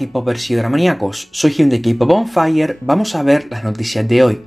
K-Popers y Dramaniacos, soy Jim de K-Pop on Fire, vamos a ver las noticias de hoy.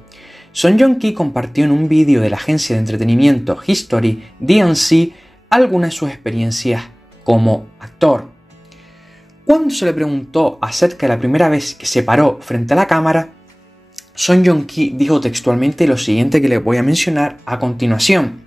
Son Jong-ki compartió en un vídeo de la agencia de entretenimiento History DNC algunas de sus experiencias como actor. Cuando se le preguntó acerca de la primera vez que se paró frente a la cámara, Son Jong-ki dijo textualmente lo siguiente que le voy a mencionar a continuación.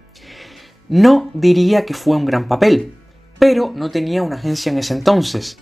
No diría que fue un gran papel, pero no tenía una agencia en ese entonces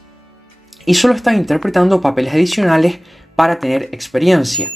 y solo estaba interpretando papeles adicionales para tener experiencia.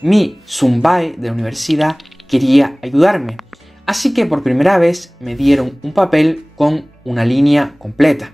Mi Zumbae de la universidad quería ayudarme, así que por primera vez me dieron un papel con una línea completa.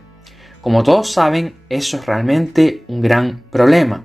Como todos saben, eso es realmente un gran problema.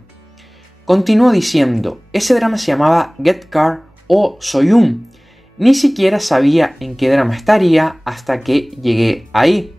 Continuó diciendo, ese drama se llamaba Get Car o Soyun. Ni siquiera sabía en qué drama estaría hasta que llegué ahí.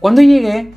Cuando llegué,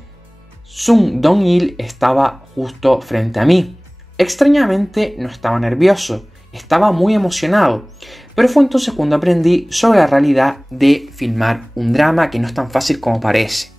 Sung Dong-il estaba justo frente a mí. Extrañamente no estaba nervioso, estaba muy emocionado, pero fue entonces cuando aprendí sobre la realidad de filmar un drama que no es tan fácil como parece.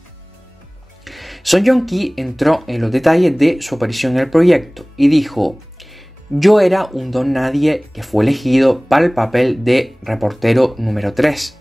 Son Jong-ki entró en los detalles de su aparición en el proyecto y dijo, yo era un don nadie que fue elegido para el papel de reportero número 3.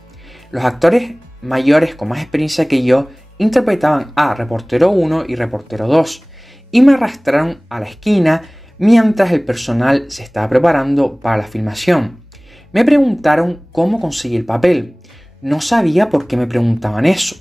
Los actores mayores con más experiencia que yo interpretaban a reportero 1 y reportero 2 y me arrastraron a la esquina mientras el personal se estaba preparando para la filmación. Me preguntaron cómo conseguí el papel. No sabía por qué me preguntaban eso,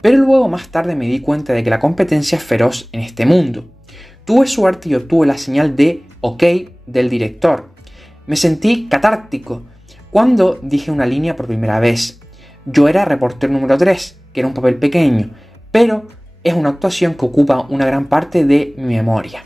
pero luego más tarde me di cuenta de que la competencia es feroz en este mundo. Tuve suerte y obtuve la señal de OK del director. Me sentí catártico cuando dije una línea por primera vez. Yo era reportero número 3 que era un papel pequeño, pero es una actuación que ocupa una gran parte de mi memoria.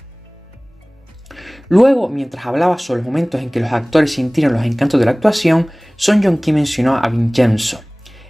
Luego, mientras hablaba sobre los momentos en que los actores sintieron los encantos de la actuación, Son Jong-ki mencionó a Vincenzo.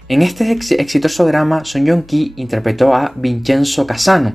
En este exitoso drama, Son Jong-ki interpretó a Vincenzo Casano,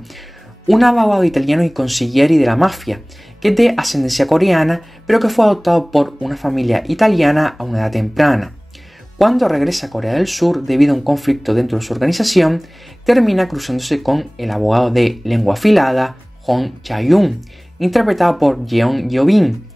un abogado italiano y consiglieri de la mafia, que es de ascendencia coreana, pero que fue adoptado por una familia italiana a una edad temprana. Cuando regresa a Corea del Sur debido a un conflicto dentro de su organización, termina cruzándose con el abogado de lengua afilada, Hong Cha-yoon, interpretado por Jeon Yeobin.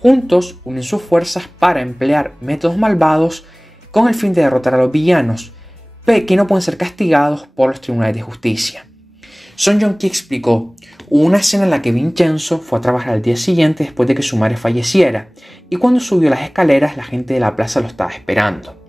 Juntos unen sus fuerzas para emplear métodos malvados con el fin de derrotar a los villanos, que no pueden ser castigados por los tribunales de justicia. Son Jong-ki explicó, hubo una escena en la que Vincenzo fue a trabajar al día siguiente después de que su madre falleciera, y cuando subió las escaleras la gente de la plaza lo estaba esperando.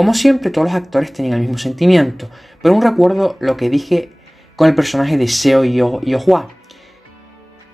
Como siempre, todos los actores tenían el mismo sentimiento, pero aún recuerdo lo que dije con el personaje de Seo y Ohua.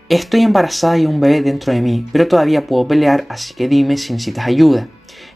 Estoy embarazada y un bebé dentro de mí, pero todavía puedo pelear, así que dime si necesitas ayuda.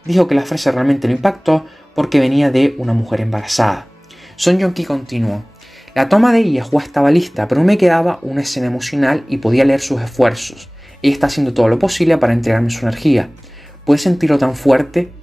Dijo que la frase realmente lo impactó porque venía de una mujer embarazada. Son Jong-ki continuó. La toma de Yehua estaba lista, pero me quedaba una escena emocional y podía leer sus esfuerzos. Ella está haciendo todo lo posible para entregarme su energía. ¿Puedes sentirlo tan fuerte?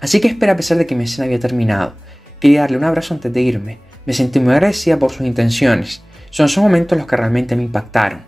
Así que espera a pesar de que mi escena había terminado. Quería darle un abrazo antes de irme. Me sentí muy agradecida por sus intenciones. Son esos momentos los que realmente me impactaron.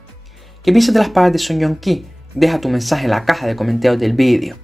¿Qué piensas de las palabras de Son Yong Ki? Deja tu mensaje en la caja de comentarios del vídeo.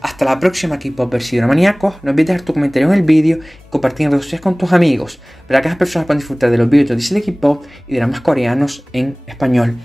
Hasta la próxima K-Popers maníacos. No olvides dejar tu comentario en el vídeo y compartir en redes con tus amigos para que las personas puedan disfrutar de los vídeos de K-Pop y dramas coreanos en español.